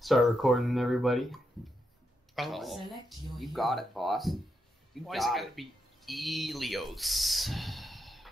Start recording, everybody. Oh, Select your you got it, boss. You why is it got gotta be Ilios?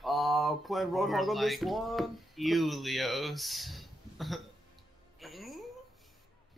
Oh, playing Or Roadhog on this like- one. Ilios.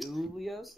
Julius.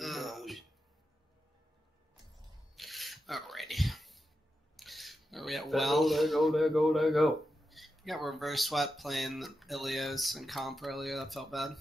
Oh, Alrighty. Where we at? There Well, go, there go, there go, there go. Got reverse sweat playing Ilios and comp earlier. That felt bad.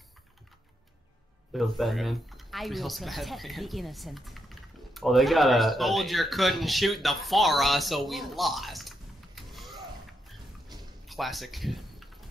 Feels bad, man. I will Feels bad, protect man. the innocent. Oh, they got a. a Soldier couldn't shoot the Pharah, so we lost. Classic.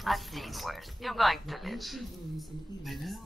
I've seen worse. You're going to live. She wounds an I know.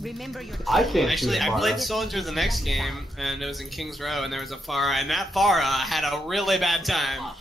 Remember your I can't Actually, I played Soldier the next game, and it was in Kings Row, and there was a Pharah, and that Pharah had a really bad time.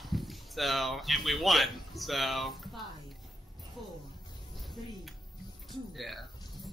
So, and we won. So, five, four, three, two, yeah.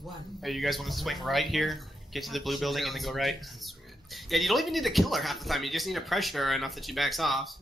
one. Hey, you guys want to swing right here? Get to the blue building and then go right? Yeah, you don't even need to kill her half the time. You just need to pressure her enough that she backs off,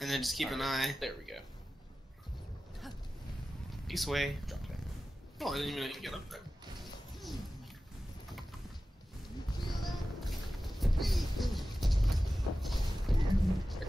and then just keep an eye. There we go. East way. Drop down. Oh, I didn't even know you could get up there.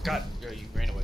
God, oh, you ran away.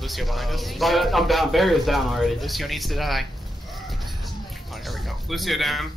Lucio behind us. Oh, I'm down. Barrier's down already. Lucio needs to die. Oh, there we go. Lucio down.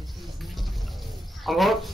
I'm hooked.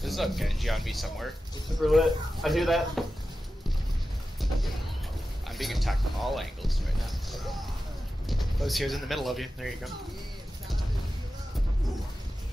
There's a Genji on me somewhere. Super lit. I hear that. I'm being attacked from all angles right now. Lucio's in the middle of you. There you go.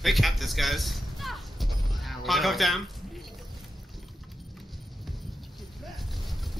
They capped this, guys. Now we're Hawk hook down.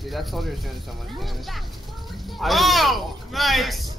Dude, that soldier is doing so much damage. Oh, I, Oh, nice.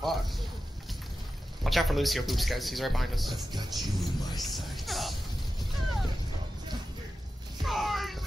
Fuck. Watch out for Lucio boops, guys. He's right behind us.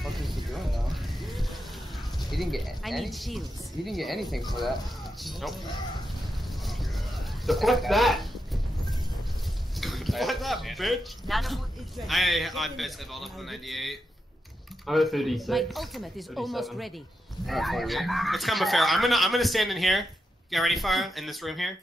What is he doing though? He didn't get I any. need shields. He didn't get anything for that. Nope. deflect that. What that, bitch? Nanoboot is ready. I on basically balled up to 98. Oh, I'm My ultimate is 37. almost ready. Oh, let's come fair. I'm gonna I'm gonna stand in here. Get ready, Pharah, in this room here.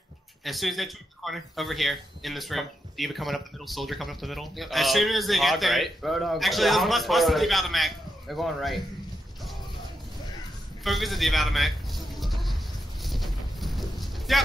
As soon as they turn the corner, over here in this room. D.Va coming up the middle. Soldier coming up the middle. Yep. As soon as they get there. right? Roadhog. Actually, Yeah, let's bust, the Pharah. deep out of Mac. they're going right. Focus the deep out of Mac. Yep.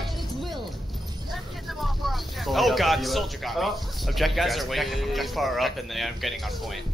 Let's get them all for our check. Soldier Oh god, the soldier got me. Oh, oh Object guys guys are way objective, objective, far up, and then I'm getting on point.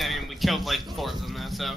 I mean, we killed like four of them, though, so.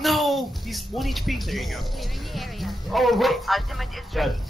No! He's 1 HP. There you go. Clearing the area. oh wait. Ultimate is ready. Dead.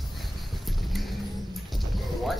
What?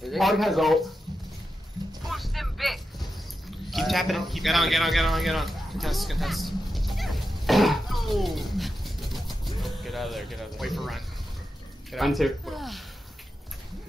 Did they- Hog has ult. Push them big. Keep tapping it. Keep Get on, get on, get on, get on. Contest, contest. Oh. Get out of there, get out of there. Wait for run. Get Mine out. too. Ah,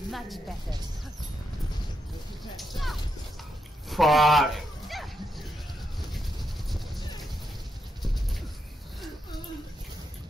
much better. Fuck.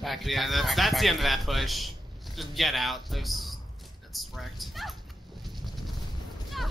Back. Yeah, back, that's back, that's back. the end of that push. Just get out. There's that's wrecked.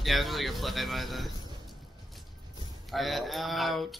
Yeah, it was a really good play by the. I Get out.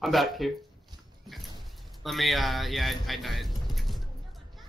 I'm back here. Let me. uh Yeah, I, I died.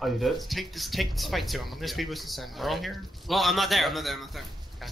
Oh, you did? Just take this. Take this fight to him. I'm gonna speed boost and send. We're all here. Well, I'm not there. I'm not there. I'm not there. Okay.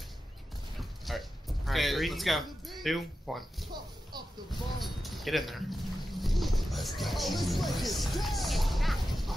All right, Okay, three, let's go. two, one. Get in there.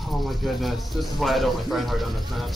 Oh my goodness. This is why I don't like Reinhardt on this map.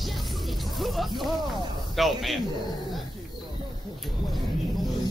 Oh man.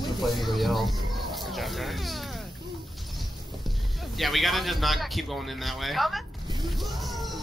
To play anybody else. Good job, guys. Yeah, we gotta just not keep going in that way. Coming?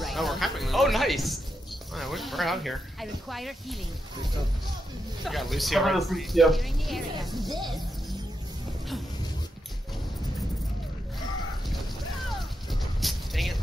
Right. Oh, we're capping them. Oh nice! Oh, we're, we're out here. I require healing. We got Lucio Cover right. this, yeah. Clearing the area. Dang it.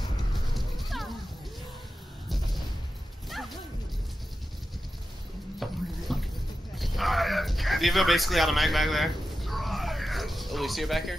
D.Va basically out of mag back there. Oh, Lucio back here?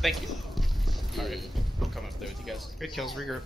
Thank you. Alright, I'll come up there with you guys. Good kills. Regroup.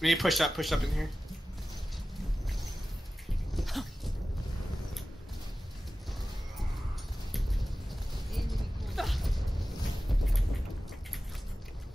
We need to push up, push up in here.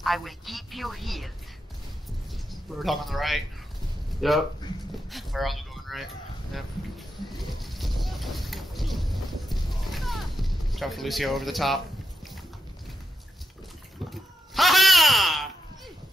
I will keep you healed. Dog on the right. Yep. We're all going right. Yep. Jump for Lucio over the top. Ha ha!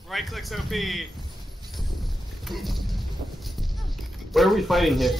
Right clicks OP. Where are we fighting here?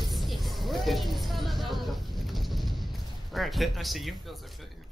Okay. Alright, Pit, I see you. Feels like fit, yeah.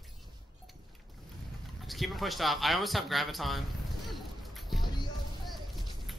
Just keep him pushed off. I almost have graviton.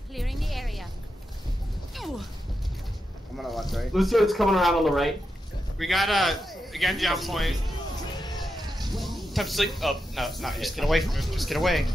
Clearing the area. I'm gonna watch right. Lucio's coming around on the right. We got a again jump point. Time to sleep. Oh, no, not Just get away from him. Just get away.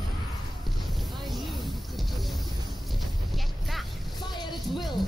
Get back. Fire at will.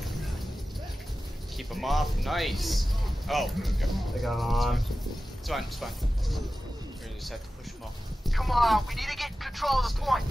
Keep him off. Nice. Oh, okay. I got on. It's fine, it's fine. We're gonna just have to push him off. Come on, we need to get control of the point.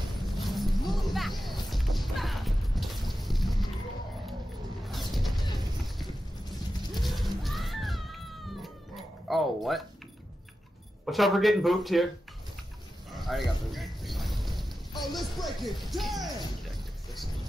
Move back. Oh, what? Watch out for getting booped here. I already got moved. Oh,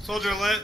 Soldier lit.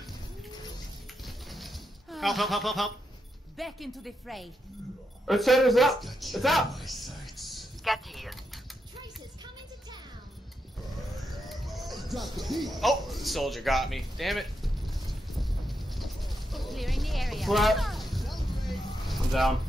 Help! Help! Help! Help! Help! Back into the fray. It's up. It's up. Get healed. Oh, soldier got me. Damn it. Clearing the area. Slap. I'm down.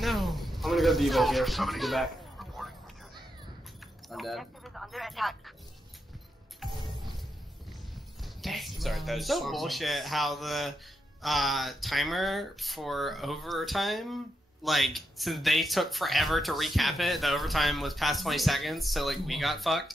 No. I'm gonna go Devo here. Somebody Get back. I'm dead. Under attack. Dang. Sorry, that was So bullshit how the uh, timer for overtime, like, since they took forever to recap it, the overtime was past 20 seconds, so, like, we got fucked.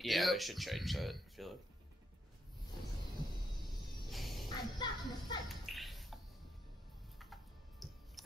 Yeah, Yep. they should change that. I feel like.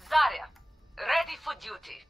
Zarya, ready for duty.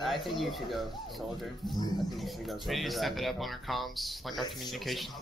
I think you should go soldier. I think you should go soldier. We need to step it up on our comms, like our communication.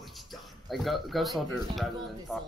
Like go go soldier rather than Fox.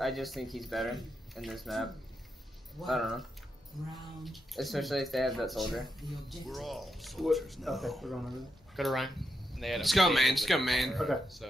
I just think he's better in this map. I don't know, especially if they have that soldier. The objective. What? Okay, we're going over there. Go to Ryan. And they had a Just go big main, just go main. Okay. So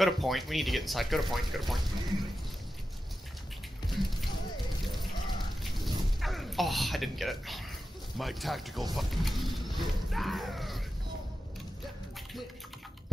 Go to point. We need to get inside. Go to point. Go to point. Oh, I didn't get it. My tactical fu-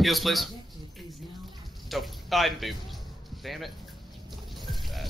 Heals, please. Objective dope. Oh, I didn't boot. Damn it. Bad.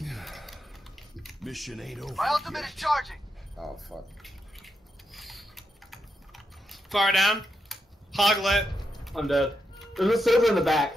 mission ain't over. My ultimate is charging. Oh fuck. Far down. Hoglet. I'm dead. There's a soldier in the back.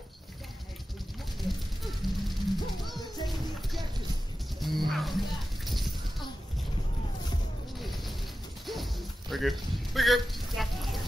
We're good. Regroup. Get healed.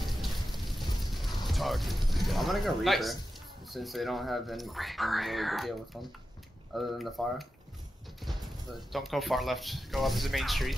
I'm gonna go Reaper Nice. since they don't have any, any really good deal with them, other than the fire. But Don't go far left. Go up to the main street.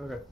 Okay.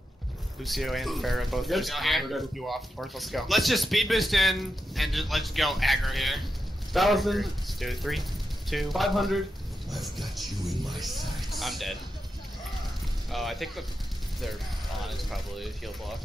Lucio and Pharah both Good. just Okay. We're you off. Or let's go. Let's just speed boost in and just, let's go aggro here. Thousand, Let's do it. Three, two. five hundred. I've got you in my sights. I'm dead. Oh, I think the their on is probably heal blocked.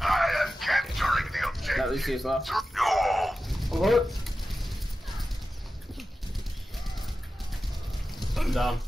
I am capturing the objective. that Lucy as well. No! I'm. I'm down.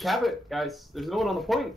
Cap it, guys. There's no one on the point.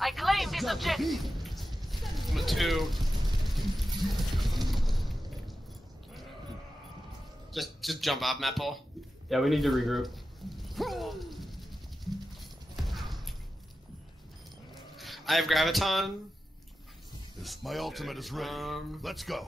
I claim this objective. I'm a two. Just, just jump up, Meppel. Yeah, we need to regroup. I have graviton. This, my ultimate is ready. Um, Let's go.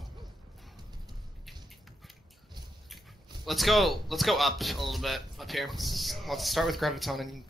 Let's go. Let's go up a little bit up here. Let's start with Graviton and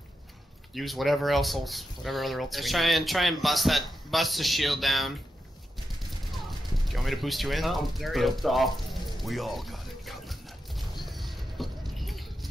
use whatever else, else whatever other else. Let's try need. and try and bust that, bust the shield down. Do you want me to boost you in? I'm there we go. off. We all got it coming.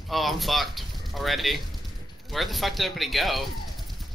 Oh, I'm fucked already. Where the fuck did everybody go?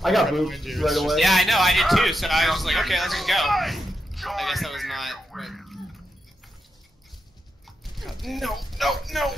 I got Right booped right away. Yeah, I know, I did too. So I was like, okay, let's just go. I guess that was not. Right. No, no, no.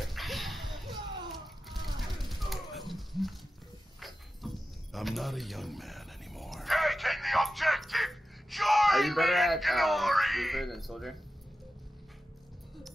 I'm not a young man anymore. Taking the objective! Join Are you better me at in uh, glory! Reaper than Soldier?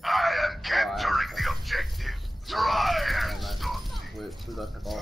I am capturing the objective! Try and stop me! We, we left the vault.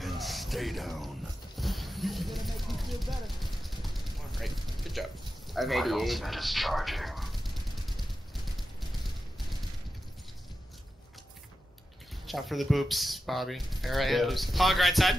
And stay down. Alright, good job. I have 88. is charging. Shot for the boops, Bobby. Era Yeah. and Lucy. Hog right side.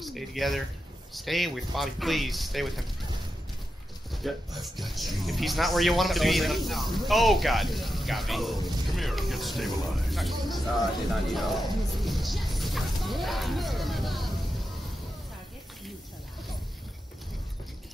Stay together. Stay with Bobby, please. Stay with him. I've got you. If he's not where you want him to be, then Oh god, got me. Come here, get stabilized. Uh, I did not need help.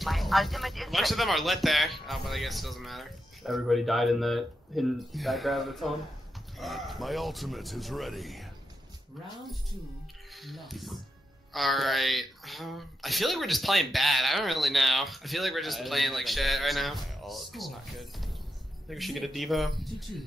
My ultimate is A bunch of them are lit there. Oh, but I guess it doesn't matter. Everybody died in the hidden background of its home. My ultimate is ready. Round two. Lost. Alright. Um, I feel like we're just playing bad. I don't really know. I feel like we're just I playing like shit right now. My ult is not good. I think we should get a D.Va.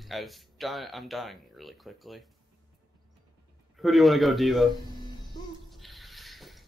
I've di- I'm dying really quickly. Who do you want to go, D.Va?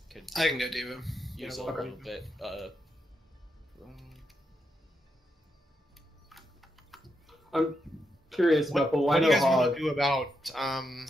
Could I can go D.Va. use a okay. little bit. Uh, I'm curious about, but why what do you guys want to do about um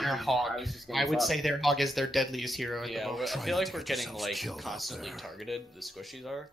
their hog? I I would fucked. say their hog is their deadliest hero yeah, the. I feel like we're getting like constantly targeted. The squishies are.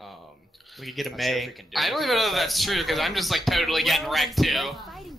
Um, We could get a not sure May. we do I don't even know if that's true because I'm just like totally getting wrecked too.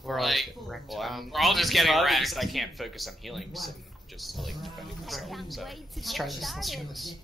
We're all Like, wrecked. Well, Um, We're all just getting wrecked. I can't focus on healing and just like defending myself. So. let's try this. Let's try this.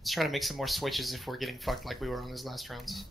Let's try to make some more switches if we're getting fucked like we were on these last rounds.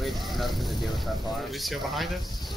Wait, nothing to do with that far. Lucio behind us.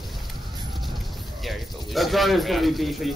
Yeah, I get the Lucio. That Zarya's gonna be beefy.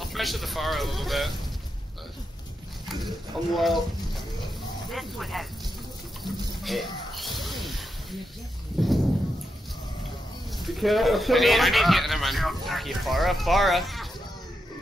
I'll pressure the Pharah a little bit. Um, I'm low. this would help. It, Be careful. I need, I need hit. Never mind. Yeah, Pharah, Pharah.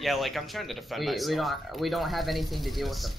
Yeah, like I'm trying to defend we, myself. we don't we don't have anything to deal with them.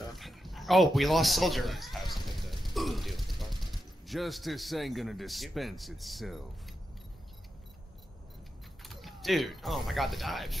So, Oh, we lost Soldier. Have something to deal with the Pharah. Justice ain't gonna dispense itself. Dude, oh my god, the dive.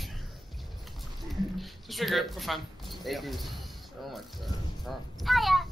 Just regroup. We're fine. they do so much better. Huh.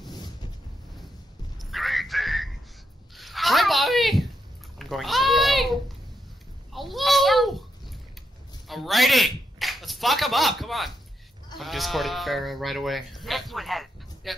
Greetings! Hi, Bobby. I'm going to Hi. Hello. Alrighty. Let's fuck him up. Come on. I'm discording Uh, Pharah right away. This would help. Yep.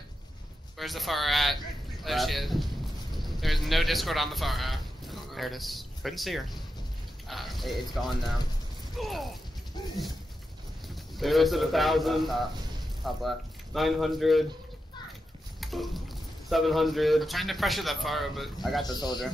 Where's the Pharah at? There Left. she is. There's no Discord on the Pharah. There it is. Couldn't see her. Uh, It, it's gone now. There's at a thousand, Top, top left. nine hundred, seven hundred. I'm trying to pressure that Pharah, but I got the soldier.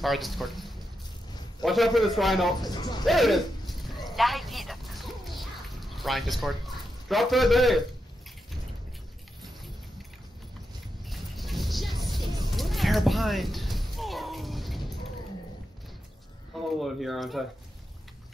Pharah Discord. Watch out for this rhino. There it is. Dahi vida. Ryan Discord. Drop that there. Pharah behind. I'm alone here, aren't I?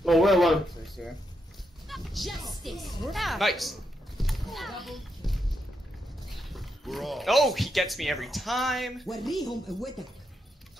Oh, we're alone. So it's here. Nice. We're all. Oh, he gets me every time.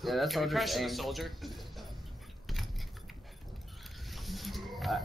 Yeah, that's Can we pressure the soldier? I,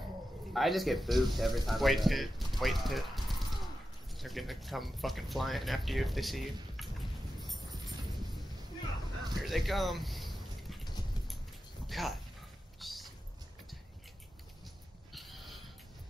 I just get booped every time. I Wait go. pit. Wait pit. They're gonna come fucking flying after you if they see you. Here they come. God.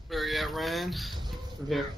where are you at, Ryan? I'm here.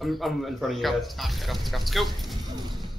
I'm, I'm in front of you Go. guys. Let's go. Let's go. Let's go.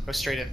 Go straight in.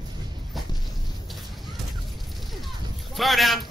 Fire down.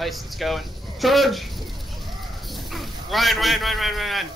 Nice, it's going. Charge! Ryan, Ryan, Ryan, Ryan, Ryan.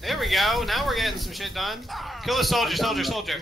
There we go. Now we're getting some shit done. Kill the soldier, soldier, soldier.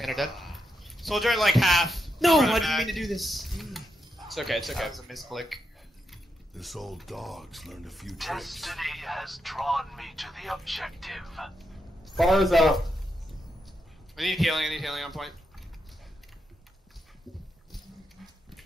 And are dead. Soldier at like half. No, Run it I didn't back. mean to do this. It's okay, it's okay. That was a misclick. This old dog's learned a few tricks. Destiny has drawn me to the objective. Follows out. I need healing. I need healing on point.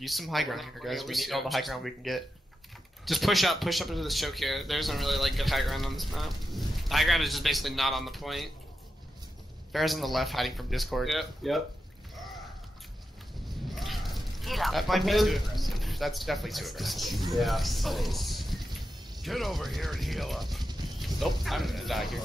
Use some high ground here, guys. We need all the high ground we can get. Just push up, push up into this choke here. There isn't really like good high ground on this map. The high ground is just basically not on the point. Bear's on the left, hiding from Discord. Yep. Yep. Heal up. That might be too aggressive. That's definitely too aggressive. Yeah. Get over here and heal up. Nope, I'm gonna die here.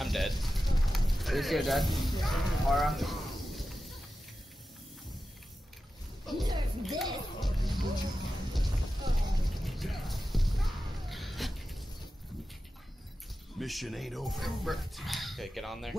I'm dead. Lucio dead. Aura. Mission ain't over. Yet. Okay, get on there.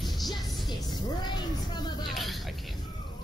Justice reigns from above. Yeah, I can't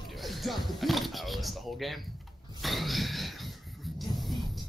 do it. I'm powerless the whole game. Defeat.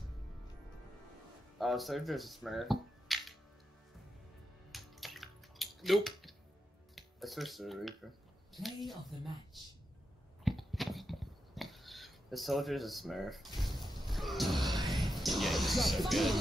Uh, save so just a minute. Nope. I switched to the Reaper. Play of the match. The Soldier's a Smurf. Yeah, he's so good.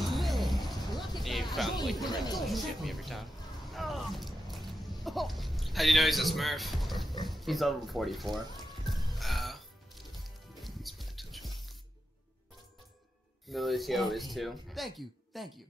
He found like the right thing to get me every time. How do you know he's a Smurf? He's level 44. Uh, The Lucio is too. Thank you, thank you.